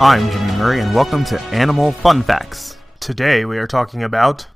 I'm Jimmy Murray, and welcome to Animal Fun Facts. Today we are talking about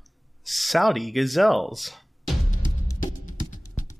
Saudi gazelles.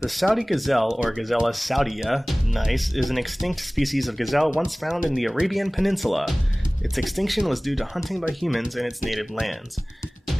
The Saudi gazelle, or Gazella saudia, nice, is an extinct species of gazelle once found in the Arabian Peninsula. Its extinction was due to hunting by humans in its native lands.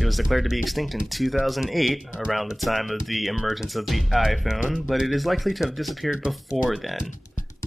It was declared to be extinct in 2008, around the time of the emergence of the iPhone, but it is likely to have disappeared before then.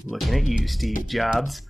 Looking at you, Steve Jobs.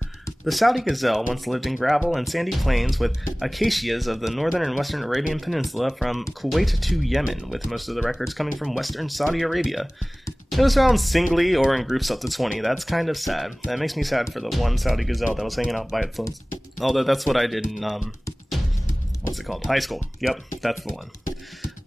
The Saudi gazelle once lived in gravel and sandy plains with acacias of the northern and western Arabian Peninsula from Kuwait to Yemen, with most of the records coming from western Saudi Arabia. It was found singly or in groups up to 20. That's kind of sad. That makes me sad for the one Saudi gazelle that was hanging out by itself. Although that's what I did in, um, what's it called? High school. Yep, that's the one.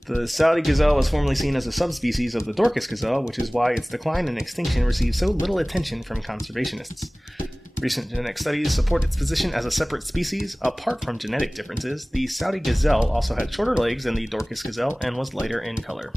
The Saudi gazelle was formerly seen as a subspecies of the Dorcas gazelle, which is why its decline and extinction received so little attention from conservationists. Recent genetic studies support its position as a separate species. Apart from genetic differences, the Saudi gazelle also had shorter legs than the Dorcas gazelle and was lighter in color.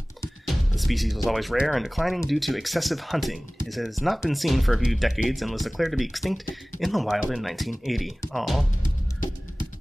The species was always rare and declining due to excessive hunting. It has not been seen for a few decades and was declared to be extinct in the wild in 1980. Aww.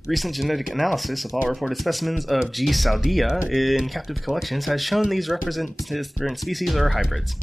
Recent genetic analysis of all reported specimens of G. saudia in captive collections has shown these represent different species or hybrids.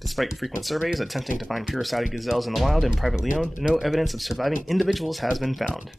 Despite frequent surveys attempting to find pure Saudi gazelles in the wild and privately owned, no evidence of surviving individuals has been found.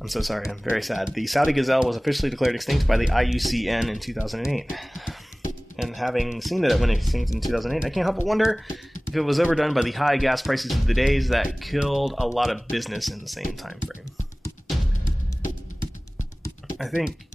I'm so sorry, I'm very sad. The Saudi gazelle was officially declared extinct by the IUCN in 2008. And having seen that it went extinct in 2008, I can't help but wonder if it was overdone by the high gas prices of the days that killed a lot of business in the same time frame. I think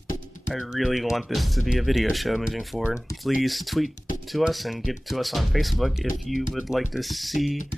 I really want this to be a video show moving forward. Please tweet to us and get to us on Facebook if you would like to see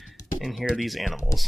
and hear these animals.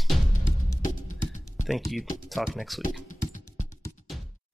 Thank you. Talk next week.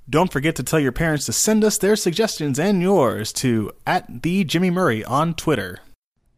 Don't forget to tell your parents to send us their suggestions and yours to at the Jimmy Murray on Twitter.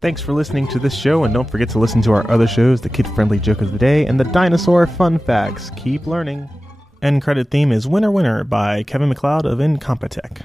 Thanks for listening to this show, and don't forget to listen to our other shows, the Kid Friendly Joke of the Day and the Dinosaur Fun Facts. Keep learning. End credit theme is Winner Winner by Kevin MacLeod of Incompetech.